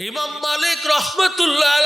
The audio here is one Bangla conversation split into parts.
ইমাম মালিক রহমতুল্লাহ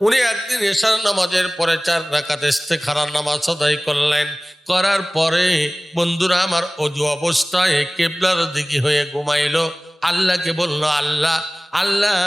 উনি একদিন এশার নামাজের পরে চার রাকাত খারার নামাজ আদায় করলেন। করার পরে বন্ধুরা, আমার অজু অবস্থায় কেবলার দিকে হয়ে ঘুমাইলো। আল্লাহকে বলল, আল্লাহ আল্লাহ,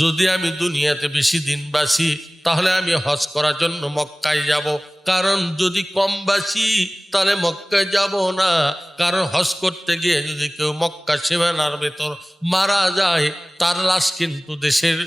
যদি আমি দুনিয়াতে বেশি দিন বাসি তাহলে আমি হজ করার জন্য মক্কায় যাব। কারণ যদি কম বাসি তাহলে মক্কায় যাব না। কারণ হজ করতে গিয়ে যদি কেউ মক্কা সীমানার ভেতর মারা যায়, তার লাশ কিন্তু দেশের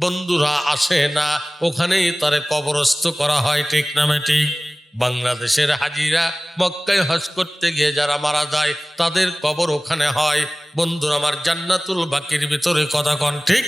বন্ধুরা আসে না। ওখানেই তারে কবরস্থ করা হয়, ঠিক নামে ঠিক? বাংলাদেশের হাজিরা মক্কায় হজ করতে গিয়ে যারা মারা যায়, তাদের কবর ওখানে হয়। বন্ধুরা, আমার জান্নাতুল বাকির ভিতরে কথা কন, ঠিক?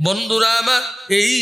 বন্ধুরা আমার এই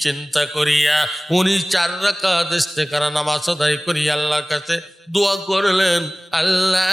চিন্তা করিয়া উনি চার রাখা দেশ থেকে নামাজ আদায় করি আল্লাহর কাছে দোয়া করলেন, আল্লাহ,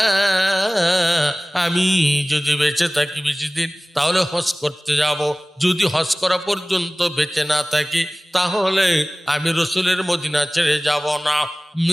আমি যদি বেঁচে থাকি বেশি দিন তাহলে হজ করতে যাব। যদি হজ করা পর্যন্ত বেঁচে না থাকি, তাহলে আমি রসুলের মদিনা ছেড়ে যাব না।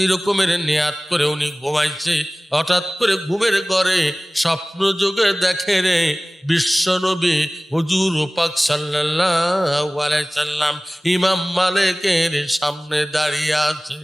এরকমের নেয়াত করে উনি ঘুমাইছে। হঠাৎ করে ঘুমের ঘরে স্বপ্ন যোগে দেখে রে, বিশ্বনবী হুজুর পাক সাল্লাম ইমাম মালিকের সামনে দাঁড়িয়ে আছে।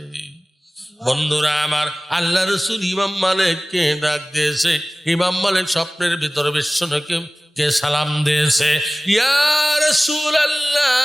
বন্ধুরা, আমার আল্লাহ রসুল ইমাম মালিককে ডাক দিয়েছে। ইমাম মালিক স্বপ্নের ভিতরে বিশ্বনকে কে সালাম দিয়েছে, ইয়া রসুল আল্লাহ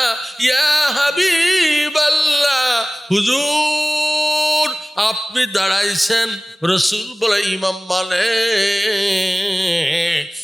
ইয়া হাবিব আল্লাহ হুজুর, আপনি দাঁড়াইছেন। রসুল বলে, ইমাম মালিক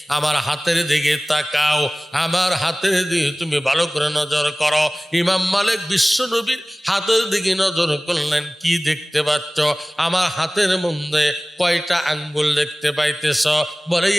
আমার হাতের দিকে তাকাও, আমার হাতের দিকে তুমি ভালো করে নজর করো। ইমাম মালিক বিশ্ব নবীর হাতের দিকে নজর করলেন, কি দেখতে পাচ্ছ? আমার হাতের মধ্যে কয়টা আঙ্গুল দেখতে পাইতেছ? বলে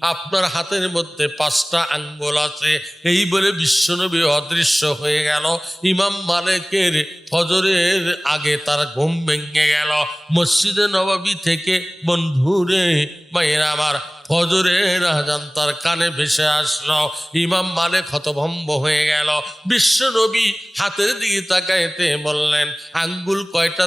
আপনার হাতের মধ্যে পাঁচটা আঙ্গুল আছে। এই বলে বিশ্বনবী অদৃশ্য হয়ে গেল। ইমাম মালিকের ফজরের আগে তার ঘুম ভেঙে গেল। মসজিদে নবাবী থেকে বন্ধুরে, মায়েরা আমার ফজরের আজান তার কানে ভেসে আসলো। ইমাম মানে ক্ষতভম্ব হয়ে গেল। বিশ্ব নবী হাতের দিকে তাকাইতে বললেন, আঙ্গুল কয়টা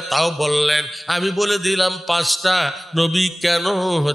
তাও বললেন? আমি বলে দিলাম, পাঁচটা। নবী কেন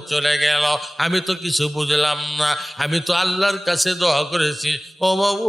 চলে গেল? আমি তো কিছু বুঝলাম না। আমি তো আল্লাহর কাছে দোয়া করেছি। ও বাবু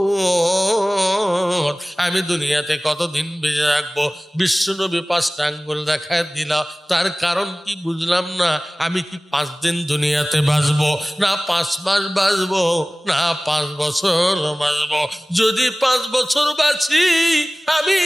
আমি দুনিয়াতে কতদিন বেঁচে রাখব বিশ্ব নবী পাঁচটা আঙ্গুল দেখায় দিল। তার কারণ কি বুঝলাম না। আমি কি পাঁচ দিন দুনিয়াতে বাঁচবো, না পাঁচ মাস বাঁচবো, না পাঁচ বছর বাঁচবো। যদি পাঁচ বছর বাঁচি, আমি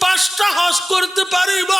পাঁচটা হজ করতে পারিব।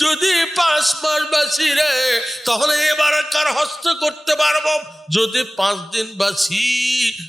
যদি পাঁচ মাস বাঁচি রে, তাহলে এবার কার হস্ত করতে পারব? যদি পাঁচ দিন বাঁচি,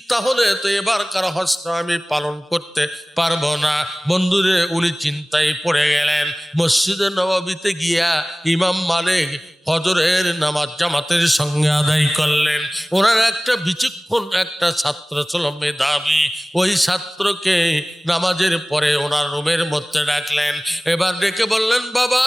তাহলে তো এবার কার হস্ত আমি পালন করতে পারব না। বন্ধুরে, উনি চিন্তায় পড়ে গেলেন। মসজিদে নবাবিতে গিয়া ইমাম মালিক হজরের নামাজ জামাতের সঙ্গে আদায় করলেন। ওনার একটা বিচক্ষণ একটা ছাত্র ছিল মেধাবী। ওই ছাত্রকে নামাজের পরে ওনার রুমের মধ্যে ডাকলেন। এবার ডেকে বললেন, বাবা,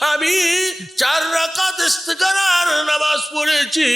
আমি চার রাকাত ইস্তেকারার নামাজ পড়েছি।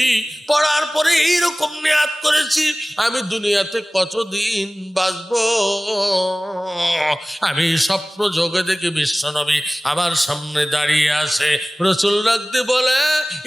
পড়ার পরে এইরকম নিয়াত করেছি। আমি দুনিয়াতে কতদিন বাঁচবো? আমি স্বপ্ন যোগে দেখি বিশ্বনবী আমার সামনে দাঁড়িয়ে আছে। রসুল রাখতে বলে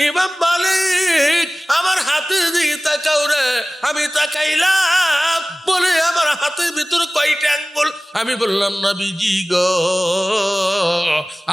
ইমাম মালিক, আমার হাতে দিয়ে তাকাও রে। আমি তাকাইলাম বলে আমার হাতের ভিতরে কয়টা আঙ্গুল? আমি বললাম না বিজি গো,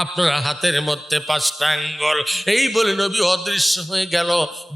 আপনার হাতের মধ্যে পাঁচটা আঙ্গুল। এই বলে নবী অদৃশ্য হয়ে গেল।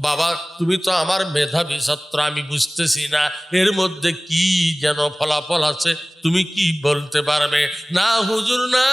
বাবা, তুমি তো আমার মেধাবী ছাত্র, আমি বুঝতেছি না। এর মধ্যে কি যেন ফলাফল আছে? তুমি কি বলতে পারবে? না, হুজুর, না।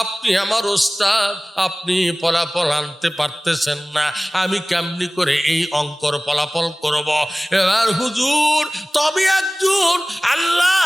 আপনি আমার ওস্তাদ, আপনি ফলাফল আনতে পারতেছেন না। আমি কেমনি করে এই অঙ্কর ফলাফল করব? এবার হুজুর, তবে একজন আল্লাহ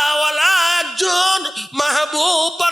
একজন মাহবুব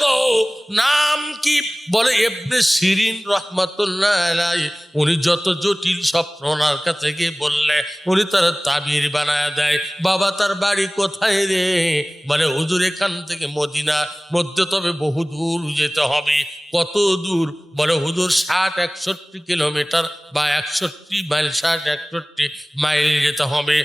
গো। নাম কি? বলে এমনি শিরিন রহমাতুল্লাহ উনি যত জটিল স্বপ্ন ওনার কাছে গিয়ে বললে, উনি তার তাবির বানায় দেয়। বাবা, তার বাড়ি কোথায় রে? বলে হুজুর এখান থেকে মদিনা মধ্যে তবে বহু দূর যেতে হবে। কত দূর? বলে হুজুর ষাট একষট্টি কিলোমিটার বা একষট্টি মাইল ষাট একষট্টি মাইল যেতে হবে।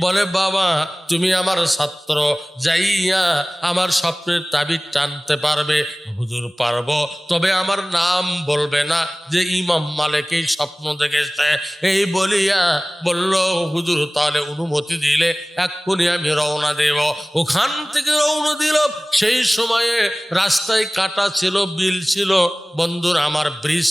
বলে, বাবা, তুমি আমার ছাত্র, যাইয়া আমার স্বপ্নের তাবিজ টানতে পারবে। হুজুর, পারব। তবে আমার নাম বলবে না যে ইমাম মালিক এই স্বপ্ন দেখেছে। এই বলিয়া বলল, হুজুর, তাহলে অনুমতি দিলে এক্ষুনি আমি রওনা দেব। ওখান থেকে রওনা দিল। সেই সময়ে রাস্তায় কাটা ছিল, বিল ছিল। বন্ধুর, আমার ব্রিজ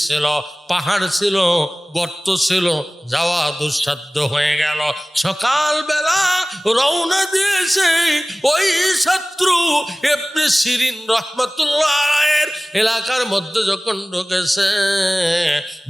ছিল পাহাড় ছিল, গর্ত ছিল, যাওয়া দুঃসাধ্য হয়ে গেল। সকালবেলা রওনা দিয়েছে ওই শত্রু এমনি শিরিন রহমতুল্লাহ আলাইয়ের এলাকার মধ্যে যখন ঢুকেছে,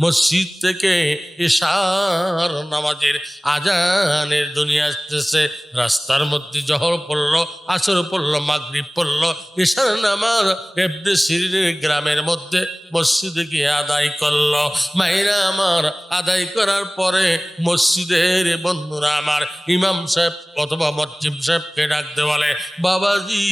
মসজিদ থেকে ইশার নামাজের আজানের দুনিয়া আসতেছে। রাস্তার মধ্যে জহর পড়ল, আসর পড়ল, মাগরিব পড়ল। ইশার নামাজ এমনি শিরিনের গ্রামের মধ্যে মসজিদে গিয়ে আদায় করল। মাইরা আমার আদায় করার পরে মসজিদের বন্ধুরা আমার ইমাম সাহেব অথবা মসজিদ সাহেবকে ডাকতে বলে, বাবাজি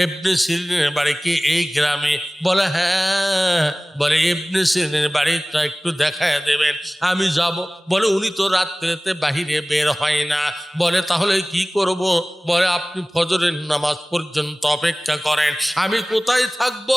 এবনে সিরিনের বাড়ি কি এই গ্রামে? বলে হ্যাঁ। বলে এবনে সিরিনের বাড়িটা একটু দেখায় দেবেন, আমি যাব। বলে, উনি তো রাত্রেতে বাহিরে বের হয় না। বলে, তাহলে কি করব? বলে, আপনি ফজরের নামাজ পর্যন্ত অপেক্ষা করেন, আমি কোথায় থাকব?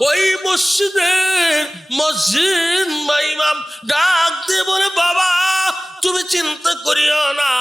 ওই মসজিদের মসজিদ বা ইমাম, ডাক দিয়ে বলে, বাবা, তুমি চিন্তা করিও না।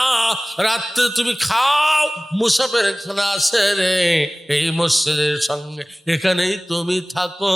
রাত্রে তুমি খাও, মুসাফের খানা আছে রে। এই মসজিদের সঙ্গে এখানেই তুমি থাকো।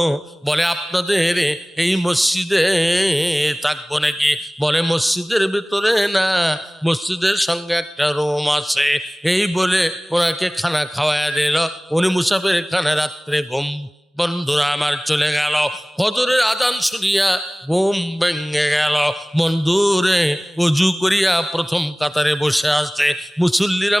বলে, আপনাদের এই মসজিদে থাকব নাকি? বলে, মসজিদের ভিতরে না, মসজিদের সঙ্গে একটা রুম আছে। এই বলে ওনাকে খানা খাওয়ায়া দিল। উনি মুসাফের খানা রাত্রে ঘুম বন্ধুরা আমার চলে গেল। ফজরের আজান শুনিয়া ঘুম ভেঙে গেল। বন্ধুরে, উজু করিয়া প্রথম কাতারে বসে আছে। মুসল্লিরা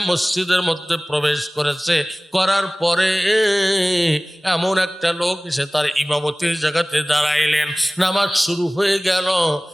মসজিদের মধ্যে প্রবেশ করেছে। করার পরে এমন একটা লোক এসে তার ইমামতির জায়গাতে দাঁড়াইলেন। নামাজ শুরু হয়ে গেল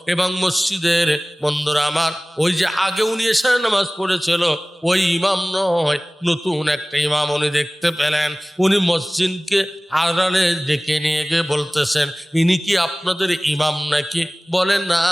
এবং মসজিদের বন্ধুরা আমার, ওই যে আগে উনি এসে নামাজ পড়েছিল ওই ইমাম নয়, নতুন একটা ইমাম উনি দেখতে পেলেন। উনি মসজিদকে আড়ালে ডেকে নিয়ে গিয়ে বলতেছেন, ইনি কি আপনাদের ইমাম নাকি? বলে, না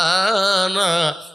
না,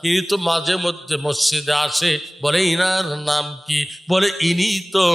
ইনি তো মাঝে মধ্যে মসজিদে আসে। বলে, ইনার নাম কি? বলে, ইনি তো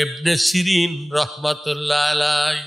এবনে সিরিন রহমাতুল্লাহ আলাই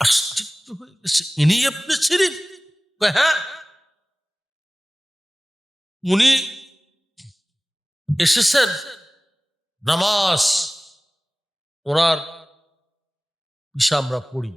আশ্চর্য হয়ে গেছে, ইনি এবনে সিরিন? হ্যাঁ উনি এসেছেন নামাজ ওনার পিসা আমরা পড়ি।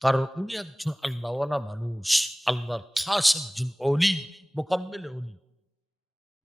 কারণ উনি একজন আল্লাহওয়ালা মানুষ, আল্লাহর খাস একজন অলি, মোকাম্মেলে অলি।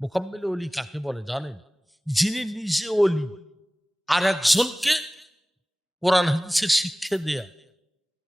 মোকাম্মেলে অলি কাকে বলে জানেন? যিনি নিজে অলি, আর একজনকে কোরআন হাদিসের শিক্ষা দেয়া,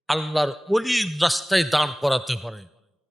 আল্লাহর অলির রাস্তায় দাঁড় করাতে পারে।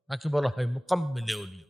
তাকে বলা হয় মোকাম্মেলে অলি।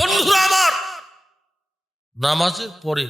বন্ধুরা আমার, নামাজের পরে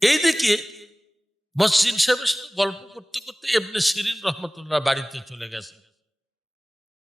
এই দিকে মসজিদ সাহেবের সাথে গল্প করতে করতে এমনি শিরিন রহমতুল্লাহ বাড়িতে চলে গেছে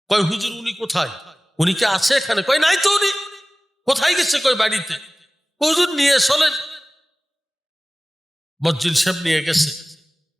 কয়, হুজুর, উনি কোথায়? উনি কি আছে এখানে? কয়, নাই তো উনি। কোথায় গেছে? কয়, বাড়িতে। হুজুর, নিয়ে চলেন। মসজিদ সাহেব নিয়ে গেছে।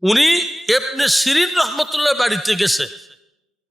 উনি এমনি শিরিন রহমতুল্লাহ বাড়িতে গেছে।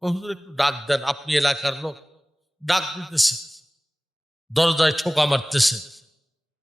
হুজুর, একটু ডাক দেন, আপনি এলাকার লোক। ডাক দিতেছে। দরজায় ঠোকা মারতেছে।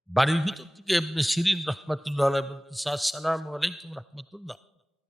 বাড়ির ভিতর থেকে এমনি শিরিন রহমতুল্লাহ বলতেছে, আসসালাম আলাইকুম রহমতুল্লাহ।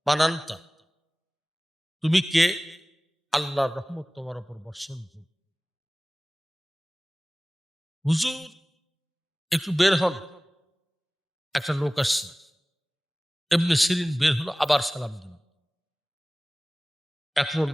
মানান্তা তুমি কে? আল্লাহর রহমত তোমার ওপর বর্ষণ হুজুর, একটু বের হন। একটা লোক আসছে। এমনি শিরিন বের হলো, আবার সালাম দিল। এখন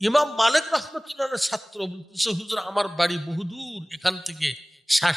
ইমাম মালিক রহমতুল্লাহ ছাত্র বলতেছে হুজুর আমার বাড়ি বহুদূর, এখান থেকে ষাট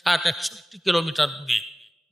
ষাট একষট্টি কিলোমিটার দূরে,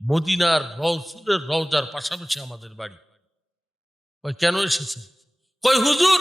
মদিনার রসুলের রওজার পাশাপাশি আমাদের বাড়ি। কই কেন এসেছে কই হুজুর,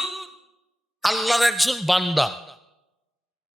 আল্লাহর একজন বান্দা,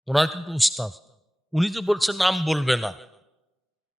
ওনার কিন্তু উস্তাদ, উনি যে বলছে নাম বলবে না।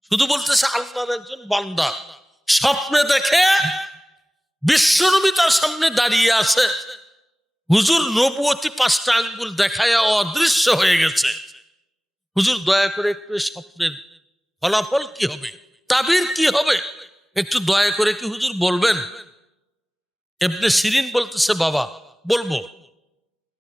শুধু বলতেছে আল্লাহর একজন বান্দা, স্বপ্নে দেখে বিশ্বনবী তার সামনে দাঁড়িয়ে আছে। হুজুর নবুয়তি পাঁচটা আঙ্গুল দেখায় অদৃশ্য হয়ে গেছে। হুজুর দয়া করে একটু স্বপ্নের ফলাফল কি হবে? তাবির কি হবে? একটু দয়া করে কি হুজুর বলবেন? এমনি সিরিন বলতেছে, বাবা, বলব।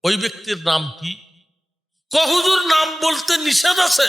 ওই ব্যক্তির নাম কি? কহুজুর নাম বলতে নিষেধ আছে।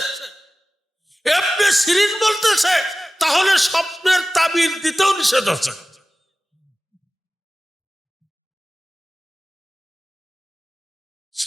এবনে সিরিন বলতেছে, তাহলে স্বপ্নের তাবির দিতেও নিষেধ আছে।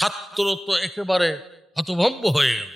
ছাত্র তো একেবারে হতভম্ব হয়ে গেল।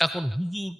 এখন হুজুর,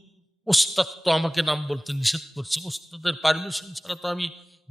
ওস্তাদ তো আমাকে নাম বলতে নিষেধ করছে, ওস্তাদের পারমিশন ছাড়া তো আমি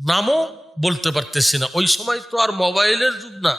নামও বলতে পারতেছি না। ওই সময় তো আর মোবাইলের যুগ না।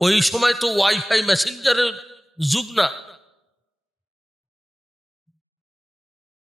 ওই সময় তো ওয়াইফাই মেসেঞ্জারের যুগ না।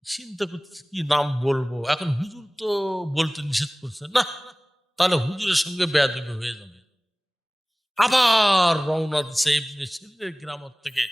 চিন্তা করতেছি কি নাম বলব? এখন হুজুর তো বলতে নিষেধ করছে। না, তাহলে হুজুরের সঙ্গে বেয়াদবি হয়ে যাবে। আবার রওনা দিচ্ছে ইবনে সিরিনের গ্রাম থেকে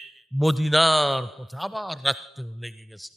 মদিনার পথে, আবার রাত্রে লেগে গেছে।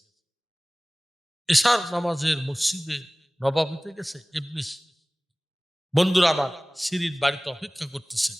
এশার নামাজের মসজিদে নবাবিতে গেছে ইবনে বন্ধুরা আমার সিরির বাড়িতে অপেক্ষা করতেছে।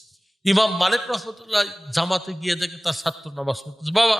ইমাম মালিক রহমতুল্লাহ জামাতে গিয়ে দেখে তার ছাত্র নামাজ পড়তেছে। বাবা,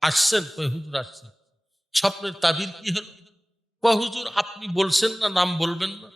আসছেন? কই হুজুর আসছেন স্বপ্নের তাবির কি হলো? কয়, হুজুর আপনি বলছেন না, নাম বলবেন না?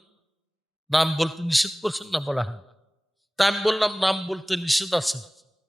নাম বলতে নিষেধ করছেন না? বলা, হয়। তা আমি বললাম, নাম বলতে নিষেধ আছে।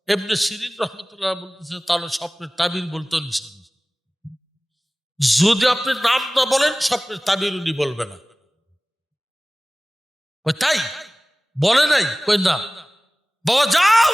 এমনি সিরিন রহমতুল্লাহ বলতেছে, তাহলে স্বপ্নের তাবির বলতে নিষেধ। যদি আপনি নাম না বলেন, স্বপ্নের তাবির উনি বলবে না। তাই? বলে নাই? কই না। বাবা, যাও!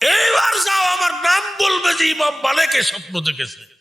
এইবার যাও, আমার নাম বলবে যে ইমাম মালেকে স্বপ্ন দেখেছে।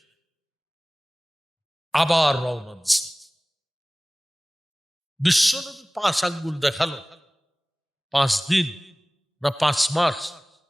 আবার রওনা দিছে। বিশ্বনবী পাঁচ আঙ্গুল দেখাল। পাঁচ দিন, না পাঁচ মাস,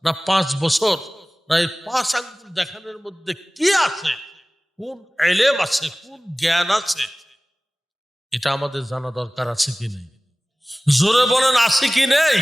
না পাঁচ বছর, না এই পাঁচ আঙ্গুল দেখানোর মধ্যে কি আছে? কোন এলেম আছে? কোন জ্ঞান আছে? এটা আমাদের জানা দরকার আছে কি নেই? জোরে বলেন, আছে কি নেই?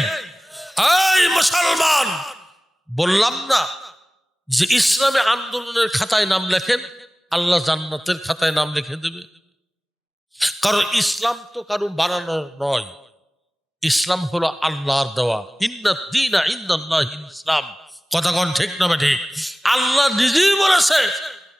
এই মুসলমান, বললাম না যে ইসলামে আন্দোলনের খাতায় নাম লেখেন, আল্লাহ জান্নাতের খাতায় নাম লিখে দেবে। কারণ ইসলাম তো কারও বানানোর নয়। ইসলাম হলো আল্লাহর দেওয়া। ইন্দিনা ইন্দাল্লাহ ইসলাম। কথাগণ ঠিক না ঠিক আল্লাহ নিজেই বলেছে,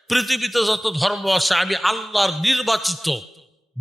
পৃথিবীতে যত ধর্ম আছে, আমি আল্লাহর নির্বাচিত,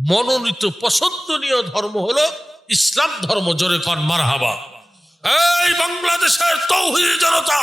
মনোনীত, পছন্দনীয় ধর্ম হলো ইসলাম ধর্ম, জোরে কন মারহাবা। এই বাংলাদেশের তৌহিদ জনতা,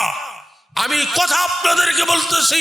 আমি কথা আপনাদেরকে বলতেছি।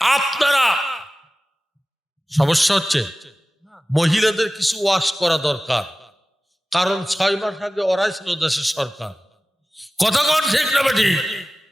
আপনারা, সমস্যা হচ্ছে, মহিলাদের কিছু ওয়াশ করা দরকার। কারণ ছয় মাস আগে ওরাই ছিল দেশের সরকার। কথা কন ঠিক না বেটি?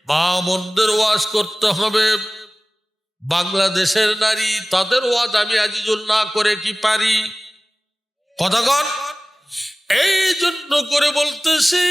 মা মন্দের ওয়াশ করতে হবে। বাংলাদেশের নারী, তাদের ওয়াজ আমি আজিজুল না করে কি পারি? কথা কন। এই জন্য করে বলতেছি,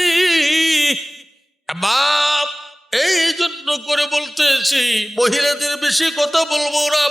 বাপ এই জন্য করে বলতেছি, মহিলাদের বেশি কথা বলব না।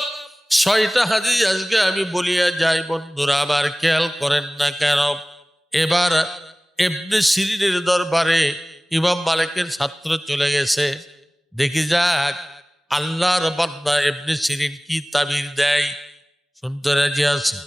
ছয়টা হাজি আজকে আমি বলিয়া যাই, বন্ধুরা আবার খেয়াল করেন না কেন? এবার এমনি সিরিনের দরবারে ইমাম মালিকের ছাত্র চলে গেছে। দেখি যাক, আল্লাহর বান্দা এমনি সিরিন কি তাবির দেয়। শুনতে রাজি আছে?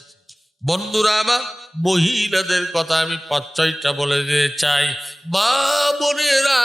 বন্ধুরা, আমার মহিলাদের কথা আমি পাঁচ ছয়টা বলে দিতে চাই। মা বোনেরা,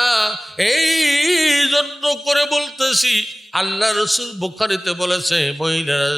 এই জন্য করে বলতেছি আল্লাহ রসুল বুখারিতে বলেছে, মহিলারা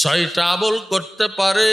ছয়টা আমল করতে পারে,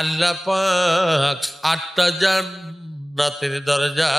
আল্লাহ পাক আটটা জান্নাতের দরজা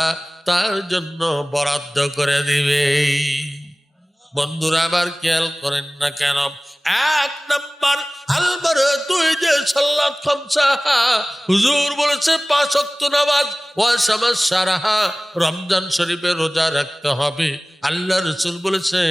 তার জন্য বরাদ্দ করে দিবে। বন্ধুরা, আবার খেয়াল করেন না কেন? এক নম্বর আলবার তুই যে সাল্লাত খামসা, হুজুর বলেছে, পাঁচ ওয়াক্ত নামাজ ওয়াসামাজ সারাহা, রমজান শরীফে রোজা রাখতে হবে। আল্লাহ রসুল বলেছে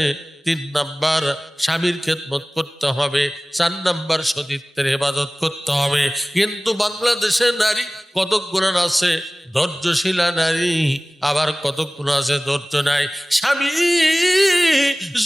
তিন নাম্বার স্বামীর খেদমত করতে হবে, চার নাম্বার সতীত্বের হেফাজত করতে হবে। কিন্তু বাংলাদেশের নারী কত গুণান আছে? ধৈর্যশীলা নারী, আবার কতক্ষণ আছে ধৈর্য নাই? স্বামী,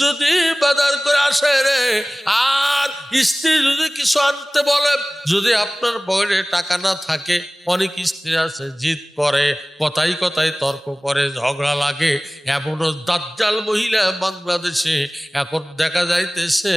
যদি বাজার করে আসে রে, আর স্ত্রী যদি কিছু আনতে বলে, যদি আপনার পকেটে টাকা না থাকে, অনেক স্ত্রী আছে, জিদ করে কথাই কথাই তর্ক করে, ঝগড়া লাগে। এমনও দাজ্জাল মহিলা বাংলাদেশে, এখন দেখা যাইতেছে,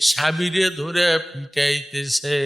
স্বামীরে ধরে পিটাইতেছে।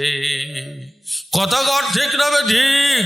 কথা কর, ঠিক না ঠিক।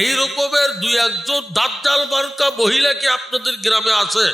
এই রকমের দুই একজন দাজ্জাল মার্কা মহিলা কি আপনাদের গ্রামে আছে?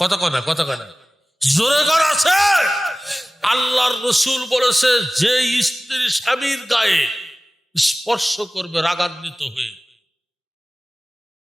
কথা কথা কথা কথা জোরে কর, আছে। আল্লাহর রসুল বলেছে, যে স্ত্রী স্বামীর গায়ে স্পর্শ করবে, রাগান্বিত হয়ে,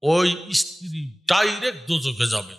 ওই স্ত্রী ডাইরেক্ট দোজকে যাবে।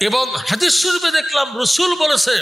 এবং হাদিস শরীফে দেখলাম, রসুল বলেছে,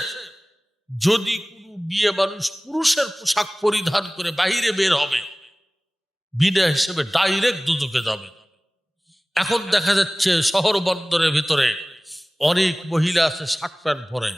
যদি কোনো বিয়ে মানুষ পুরুষের পোশাক পরিধান করে বাইরে বের হবে। বিনা হিসেবে ডাইরেক্ট দুদকে যাবে। এখন দেখা যাচ্ছে শহর বন্দরের ভিতরে অনেক মহিলা আছে শার্ট প্যান্ট পরে।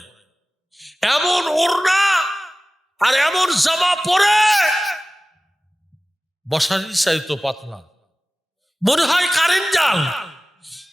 এমন ওড়না আর এমন জামা পরে। বসারই চাইতো পাতলা। মনে হয় কারেন্ট জাল।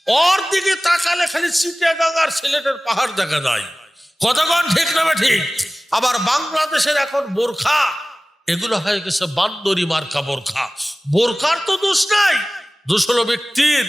ওর দিকে তাকালে খালি চিটিয়াগাং আর সিলেটের পাহাড় দেখা যায়। কতক্ষণ ঠিক না ঠিক? আবার বাংলাদেশের এখন বোরখা। এগুলো হয়ে গেছে বান্দরি মার্কা বোরখা। বোরখার তো দোষ নাই। দোষ হলো ব্যক্তির।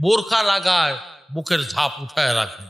বোরখা লাগায় মুখের ঝাপ উঠায় রাখে।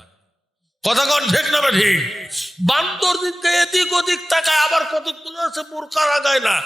কতক্ষণ ঠিক না ঠিক বান্দর দিনকে এদিক ওদিক তাকায়, আবার কতগুলো আছে বোরখা লাগায় না।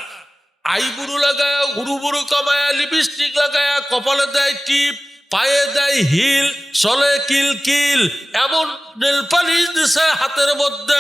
আইবুড়ু লাগায় উড়ু বুড়ু কামায়, লিপস্টিক লাগায়, কপালে দেয় টিপ পায়ে দেয় হিল চলে কিল কিল, এমন নেল পালিশ দিছে হাতের মধ্যে,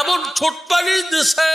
এমন ছোট দিছে,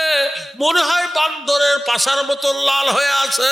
মনে হয় বান্দরের পাশার মতন লাল হয়ে আছে।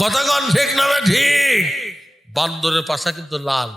কথাগণ ঠিক না ঠিক? বান্দরের পাশা কিন্তু লাল,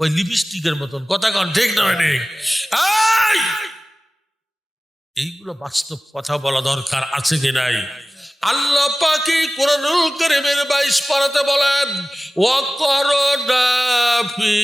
ওই লিপস্টিকের মতন, কথাগণ ঠিক না ঠিক? এইগুলো বাস্তব কথা বলা দরকার আছে কি নাই? আল্লাহ পাকি কোরআনুল কারীমের 22 পারাতে বলেন ওয়া করনা ফি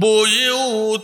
বুয়ুতিকুন্না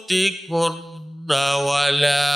ওয়ালা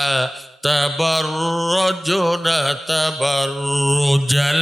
তাবাররুজনা তাবাররুজাল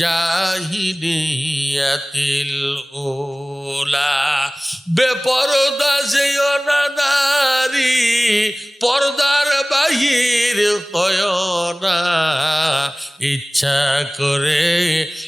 জাহিলিয়াতিল উলা। বেপরদা যেও না নারী, পর্দার বাহির হয় না। ইচ্ছা করে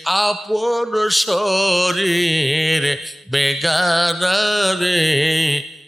আপন শরীর বেগানারে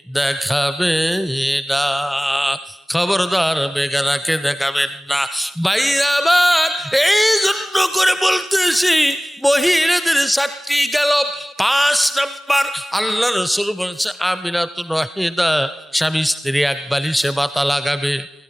দেখাবে না। খবরদার বেগানাকে দেখাবেন না। ভাইরা আমার এই জন্য করে বলতেছি, মহিলাদের সাতটি গেল পাঁচ নাম্বার। আল্লাহ রসুল বলছে আমিনা তো নহিদা স্বামী স্ত্রী এক বালিশে মাথা লাগাবে।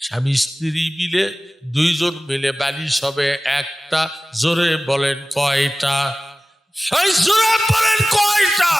স্বামী স্ত্রী মিলে দুইজন মিলে বালিশ হবে, একটা জোরে বলেন, কয়টা? জোরে বলেন, কয়টা?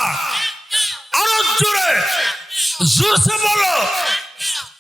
আরও জোরে জোরসে বলো,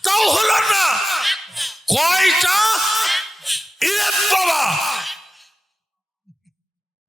তাও হলো না, কয়টা? বাবা!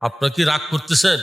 আপনার কি রাগ করতেছেন?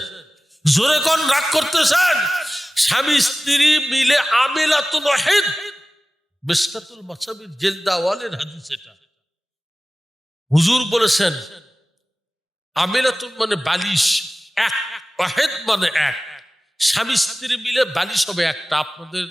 জোরে কোন রাগ করতেছেন? স্বামী স্ত্রী মিলে আমিলা তো নহেদ মিসকাতুল মাসাবির জেলদাওয়ালের হাদিস এটা। হুজুর বলেছেন আমিলাতুল মানে বালিশ, এক, ওয়াহেদ মানে এক। স্বামী স্ত্রী মিলে বালিশ হবে একটা, আপনাদের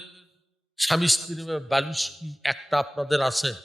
স্বামী স্ত্রী বালিশ কি একটা আপনাদের আছে?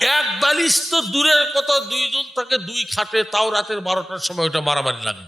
এক বালিশ তো দূরের কথা, দুইজন থাকে, দুই খাটে, তাও রাতের বারোটার সময় ওটা মারামারি লাগে।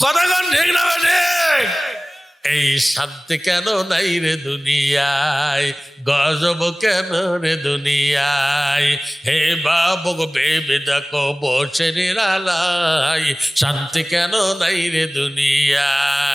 কথা ঠিক না ঠিক। এই শান্তি কেন নাই রে দুনিয়ায়? গজব কেন রে দুনিয়ায়? হে বাবু বেবে দেখো বসে নিরালাই শান্তি কেন নাই রে দুনিয়ায়?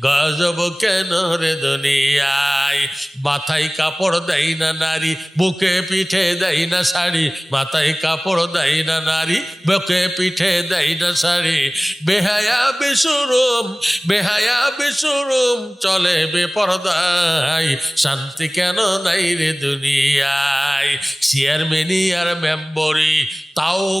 গজব কেন রে দুনিয়ায়? মাথায় কাপড় দেয় না নারী, বুকে পিঠে দেয় না শাড়ি। মাথায় কাপড় দেয় না নারী, বুকে পিঠে দেয় না শাড়ি। বেহায়া বেসুরম বেহায়া বেসুরম, চলে বেপরদায়। শান্তি কেন নাই রে দুনিয়ায়? চেয়ারম্যানই আর মেম্বরি তাও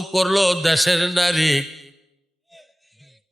করল দেশের নারী।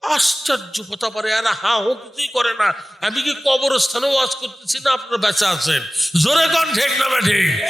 আশ্চর্য হতে পারে, আর হা, হো, কিছুই করে না। আমি কি কবরস্থানে ওয়াজ করতেছি না, আপনার বেঁচে আছেন? জোরে কন, ঠিক না ঠিক?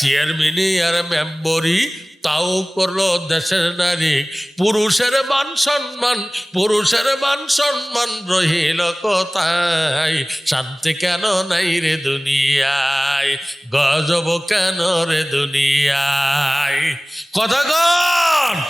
চেয়ারম্যানই আর মেম্বরি তাও করল দেশের নারী। পুরুষের মান সম্মান, পুরুষের মান সম্মান রহিল কোথায়? শান্তি কেন নাই রে দুনিয়ায়? গজব কেন রে দুনিয়ায়? কথা কন!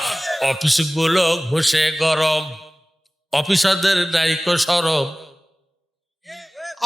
অফিসগুলো ঘুষে গরম। অফিসারদের দায়িত্ব সরব।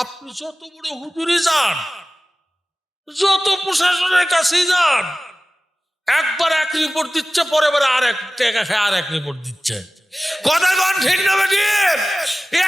আপনি যত বড় হুজুরি যান, যত প্রশাসনের কাছে যান, একবার এক রিপোর্ট দিচ্ছে, পরে বার আর এক টাকা আর এক রিপোর্ট দিচ্ছে। কথা কন ঠিক না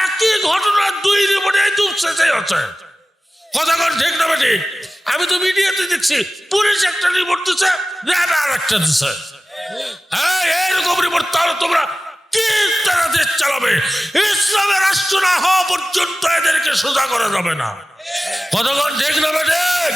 একই ঘটনা দুই রিপোর্টে দুঃশেষে হচ্ছে। কথা কন ঠিক না আমি তো মিডিয়াতে দেখছি, পুলিশ একটা রিপোর্ট দিচ্ছে র্যাব আর একটা দিচ্ছে হ্যাঁ এরকম পরিবর্তে হলে তোমরা তারা দেশ চালাবে। ইসলামের পর্যন্ত এদেরকে সোজা করা যাবে না। কতক্ষণ ঠিক না ঠিক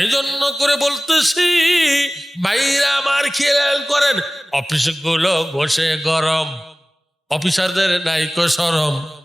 এই জন্য করে বলতেছি বাইরে আমার খেয়াল করেন, অফিসগুলো বসে গরম। অফিসারদের নাইকো সরম।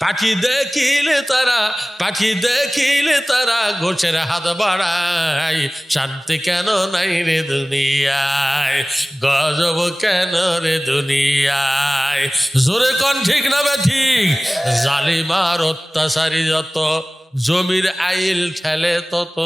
পাখি দেখিলে তারা, পাখি দেখিলে তারা গোছের হাত বাড়ায়। শান্তি কেন নাই রে দুনিয়ায়? গজব কেন রে দুনিয়ায়? জোরে কন ঠিক না ঠিক? জালিমার অত্যাচারী যত, জমির আইল ঠেলে তত।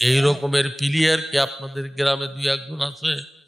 এই রকমের প্লেয়ার কি আপনাদের গ্রামে দুই একজন আছে?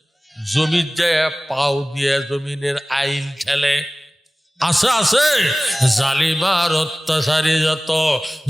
জমির যায় পাও দিয়ে জমিনের আইল ঠেলে আছে আছে। জালিমার অত্যাচারী যত,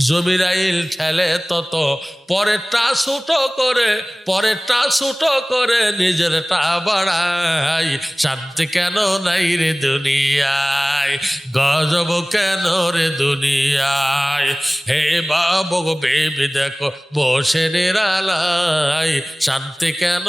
জমির আইল ঠেলে তত। পরেরটা ছোট করে, পরেরটা ছোট করে নিজেরটা বাড়াই। শান্তি কেন নাই রে দুনিয়ায়? গজব কেন রে দুনিয়ায়? হে বাবু বেবি দেখো, বসে নিরালাই শান্তি কেন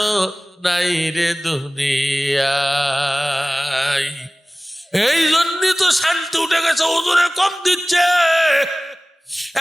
নাই রে দুনিয়ায়? এই জন্যই তো শান্তি উঠে গেছে, ওজনে কম দিচ্ছে।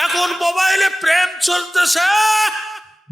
এখন মোবাইলে প্রেম চলতেছে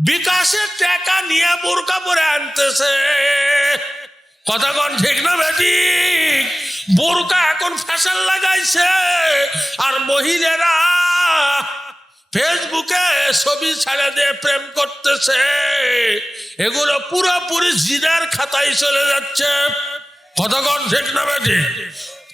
বিকাশের টাকা নিয়ে বোরকা পরে আনতেছে। কথা কন ঠিক না বেটি? বোরকা এখন ফ্যাশন লাগাইছে, আর মহিলারা ফেসবুকে ছবি ছাড়া দিয়ে প্রেম করতেছে। এগুলো পুরোপুরি জিনার খাতায় চলে যাচ্ছে। কতক্ষণ ঠিক না বেটি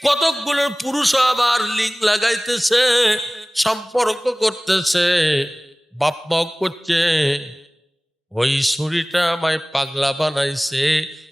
কতকগুলো পুরুষ আবার লিঙ্ক লাগাইতেছে, সম্পর্ক করতেছে বাপ মাও করছে। ওই ছুরিটা আমায় পাগলা বানাইছে,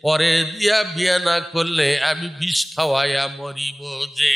পরে দিয়া বিয়া না করলে আমি বিষ খাওয়াইয়া মরিব যে।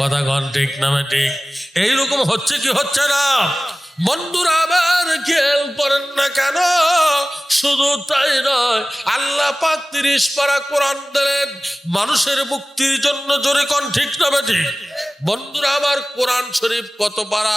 কথা কন ঠিক না ঠিক? এইরকম হচ্ছে কি হচ্ছে না? বন্ধুরা, আবার খেয়াল করেন না কেন? শুধু তাই নয়, আল্লাহ পাক তিরিশ পারা কোরআন দিলেন, মানুষের মুক্তির জন্য জোরে কন ঠিক না ঠিক? বন্ধুরা, আবার কোরআন শরীফ কত পারা?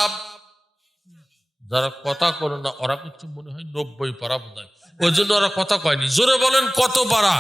যারা কথা করে না, ওরা কিছু মনে হয় নব্বই পারা বোধ হয় ওই জন্য ওরা কথা কয়নি। জোরে বলেন কত পারা?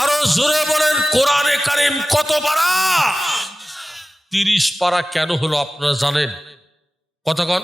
আরও জোরে বলেন, কোরআনে কারিম কত পারা? তিরিশ পারা কেন হলো আপনারা জানেন? কতক্ষণ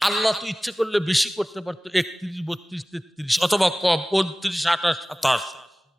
আল্লাহ তো ইচ্ছে করলে বেশি করতে পারতো, একত্রিশ, বত্রিশ, তেত্রিশ অথবা কম উনত্রিশ আঠাশ, সাতাশ।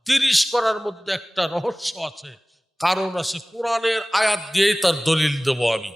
তিরিশ করার মধ্যে একটা রহস্য আছে, কারণ আছে কোরআনের আয়াত দিয়েই তার দলিল দেব আমি।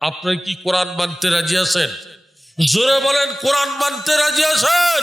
আপনার কি কোরআন মানতে রাজি আছেন? জোরে বলেন, কোরআন মানতে রাজি আছেন?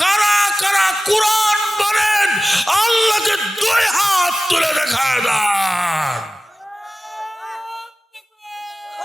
কারা কারা কোরআন মানেন আল্লাহকে দুই হাত তুলে দেখায় দেন কোরআন হাদিস দেখাবেন আলমুল আমাদ দেখাবেন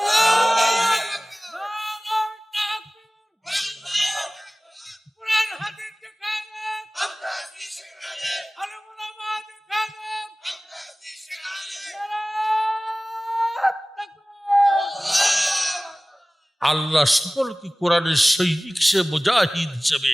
আল্লাহ সকলকে কোরআনের সৈনিক সে মুজাহিদ হিসেবে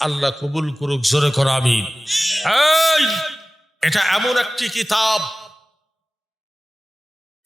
আল্লাহ কবুল করুক, জোরে কর আমি এটা এমন একটি কিতাব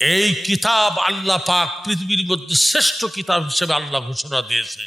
এই কিতাব আল্লাহ পাক পৃথিবীর মধ্যে শ্রেষ্ঠ কিতাব হিসেবে আল্লাহ ঘোষণা দিয়েছে।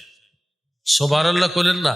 সোবার আল্লাহ করলেন না?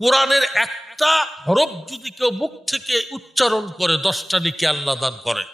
কোরআনের একটা হরফ যদি কেউ মুখ থেকে উচ্চারণ করে, দশটা নিকে আল্লাহ দান করে।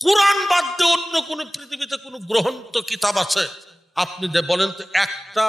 কোরআন বাদ দিয়ে অন্য কোন পৃথিবীতে কোনো গ্রহন্ত কিতাব আছে? আপনি বলেন তো একটা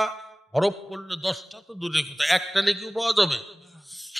হরফ করলে দশটা তো দূরে কথা, একটা নাকি পাওয়া যাবে।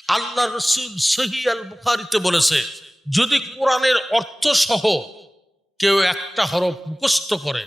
আল্লাহ রসুল সহি আল বুখারিতে বলেছে যদি কোরআনের অর্থ সহ কেউ একটা হরফ মুখস্থ করে,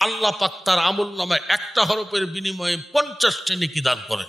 আল্লাহ পাক তার আমল নামায় একটা হরফের বিনিময়ে পঞ্চাশটা নেকি দান করে।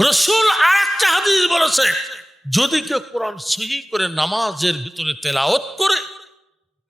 রসুল আর একটা হাদিস বলেছে, যদি কেউ কোরআন সহি করে নামাজের ভিতরে তেলাওত করে,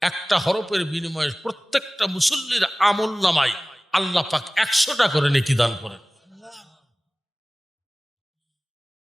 একটা হরফের বিনিময়ে প্রত্যেকটা মুসল্লির আমল নামায় আল্লাহ পাক একশোটা করে নেকি দান করেন।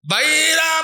বাইরা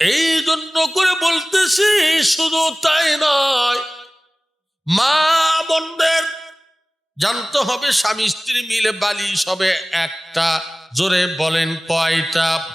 এই জন্য করে বলতেছি, শুধু তাই নয়, মা বোনদের জানতে হবে স্বামী স্ত্রী মিলে বালিশ হবে একটা। জোরে বলেন কয়টা?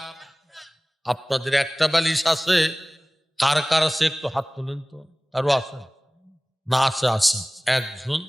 আপনাদের একটা বালিশ আছে, কার কার আছে একটু হাত তোলেন তো, কারও আছে? না আছে আছে। একজন,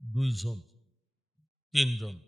দুইজন, তিনজন।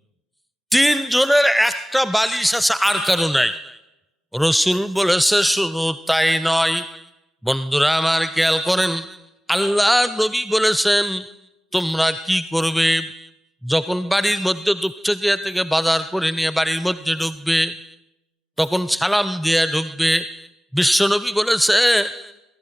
তিনজনের একটা বালিশ আছে, আর কারও নাই। রসুল বলেছে, শুধু তাই নয়, বন্ধুরা আমার খেয়াল করেন আল্লাহ নবী বলেছেন, তোমরা কি করবে? যখন বাড়ির মধ্যে দুপচাচিয়া থেকে বাজার করে নিয়ে বাড়ির মধ্যে ঢুকবে, তখন সালাম দিয়ে ঢুকবে। বিশ্বনবী বলেছে,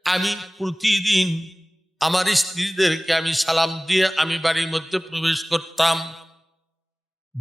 আমি প্রতিদিন আমার স্ত্রীদেরকে আমি সালাম দিয়ে আমি বাড়ির মধ্যে প্রবেশ করতাম।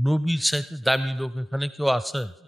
নবীর সাথে দামি লোক এখানে কেউ আছে?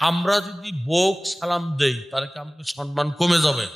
আমরা যদি বোক সালাম দেই, তাহলে আমাকে সম্মান কমে যাবে?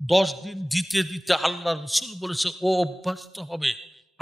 দশ দিন দিতে দিতে আল্লাহ রসুল বলেছে, ও অভ্যস্ত হবে,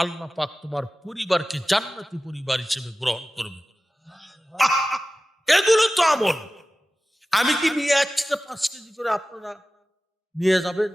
আল্লাহ পাক তোমার পরিবারকে জান্নাতি পরিবার হিসেবে গ্রহণ করবে। এগুলো তো আমল। আমি কি নিয়ে যাচ্ছি যে পাঁচ কেজি করে আপনারা নিয়ে যাবেন?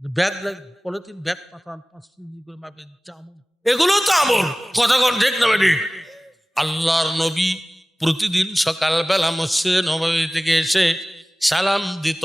ব্যাগ পলিথিন ব্যাগ পাঠান, পাঁচ কেজি করে মাপে দিচ্ছে আমল এগুলো তো আমল। কথা কোন ঠিক না আল্লাহর নবী প্রতিদিন সকালবেলা মসজিদে নবী থেকে এসে সালাম দিত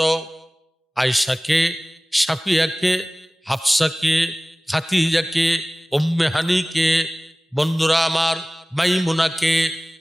আয়সাকে সাফিয়াকে, হাফসাকে, খাতিজাকে, উম্মে হানিকে, বন্ধুরা আমার, মাইমুনাকে,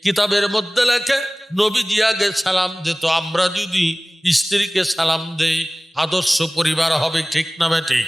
কিতাবের মধ্যে লেখে, নবীজি আগে সালাম দিত। আমরা যদি স্ত্রীকে সালাম দেই, আদর্শ পরিবার হবে ঠিক না ঠিক?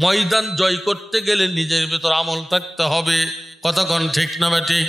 ময়দান জয় করতে গেলে নিজের ভেতর আমল থাকতে হবে। কতক্ষণ ঠিক না ঠিক?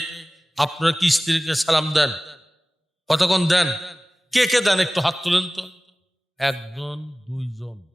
আপনারা কি স্ত্রীকে সালাম দেন? কতক্ষণ দেন? কে কে দেন? একটু হাত তুলেন তো। একজন, দুইজন,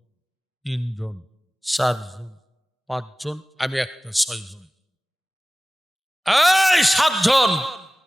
তিনজন, চারজন, পাঁচজন, আমি একটা ছয়জন। এই, সাতজন!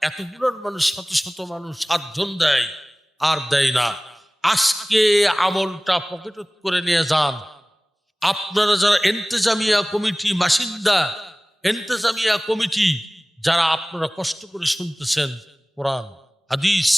এতগুলোর মানুষ, শত শত মানুষ সাতজন দেয়, আর দেয় না। আজকে আমলটা পকেট করে নিয়ে যান। আপনারা যারা এন্তেজামিয়া কমিটি বাসিন্দা এন্তেজামিয়া কমিটি যারা আপনারা কষ্ট করে শুনতেছেন কোরআন, হাদিস,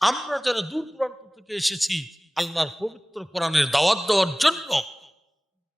আমরা যারা দূর দূরান্ত থেকে এসেছি, আল্লাহর পবিত্র কোরআনের দাওয়াত দেওয়ার জন্য,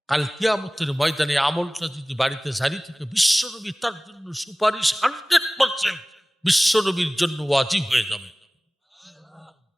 কাল কিয়ামতের ময়দানে আমলটা যদি বাড়িতে জারি থেকে বিশ্বনবী তার জন্য সুপারিশ হান্ড্রেড পার্সেন্ট বিশ্বনবীর জন্য ওয়াজিব হয়ে যাবে।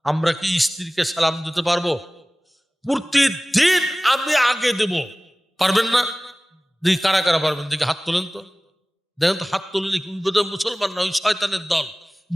আমরা কি স্ত্রীকে সালাম দিতে পারব? প্রতিদিন আমি আগে দেব। পারবেন না? দেখি কারা কারা পারবেন? দেখি হাত তোলেন তো। দেখেন তো হাত তোলেনি কি বোধহয় মুসলমান না ওই শয়তানের দল।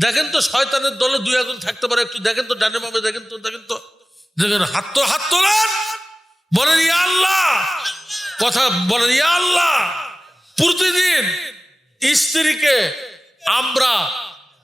দেখেন তো শয়তানের দলে দুই একজন থাকতে পারে, একটু দেখেন তো ডানে বামে দেখেন তো দেখেন তো। দেখেন, হাত তো হাত তোলেন। বলেন, ইয়া আল্লাহ। কথা বলেন, ইয়া আল্লাহ। প্রতিদিন স্ত্রীকে আমরা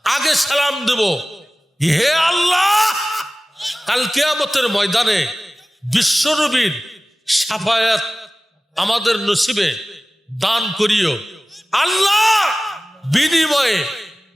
আগে সালাম দেব। হে আল্লাহ। কাল কেয়ামতের ময়দানে বিশ্বনবীর সাফায়াত আমাদের নসিবে দান করিও। আল্লাহ বিনিময়ে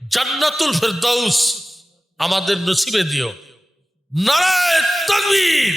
জান্নাতুল ফেরদাউস আমাদের নসিবে দিও। নারায় তাকবীর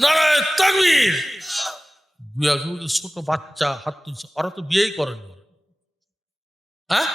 নারায় তাকবীর। ছোট বাচ্চা, হাত তুলছে। ওরা তো বিয়েই করেন। হ্যাঁ?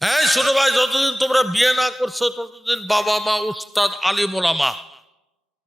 হ্যাঁ ছোট ভাই, যতদিন তোমরা বিয়ে না করছ, ততদিন বাবা মা, উস্তাদ, আলিম ওলামা,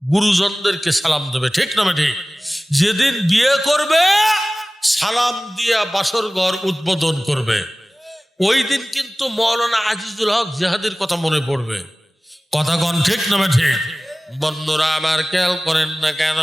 গুরুজনদেরকে সালাম দেবে। ঠিক না ঠিক? যেদিন বিয়ে করবে সালাম দিয়া বাসর ঘর উদ্বোধন করবে। ওই দিন কিন্তু মৌলানা আজিজুল হক জেহাদের কথা মনে পড়বে। কথা কন ঠিক না ঠিক? বন্ধুরা, আমার খেয়াল করেন না কেন?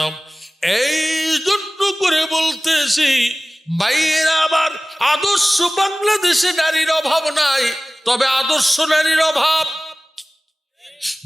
এই জন্য করে বলতেছি বাইরে আবার আদর্শ বাংলাদেশে নারীর অভাব নাই। তবে আদর্শ নারীর অভাব।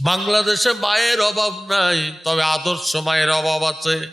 বাংলাদেশে মায়ের অভাব নাই, তবে আদর্শ মায়ের অভাব আছে।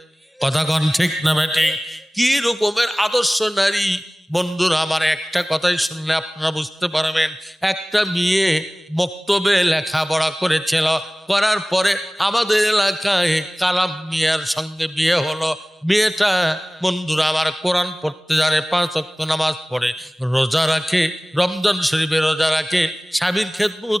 কথা কন ঠিক না বেটে কি রকমের আদর্শ নারী? বন্ধুরা, আমার একটা কথাই শুনলে আপনারা বুঝতে পারবেন। একটা মেয়ে বক্তব্যে লেখাপড়া করেছিল, করার পরে আমাদের এলাকায় কালাম মিয়ার সঙ্গে বিয়ে হলো। মেয়েটা, বন্ধুরা, আমার কোরআন পড়তে জানে, পাঁচ অক্ত নামাজ পড়ে। রোজা রাখে, রমজান শরীফে রোজা রাখে, স্বামীর খেদমত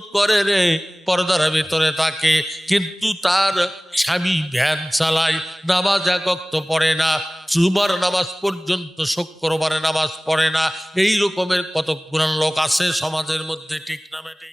করে রে, পর্দার ভিতরে থাকে। কিন্তু তার স্বামী ভ্যান চালায় নামাজ একক্ত পড়ে না, জুমার নামাজ পর্যন্ত শুক্রবারে নামাজ পড়ে না। এই রকমের কতগুলো লোক আছে সমাজের মধ্যে, ঠিক নামে ঠিক?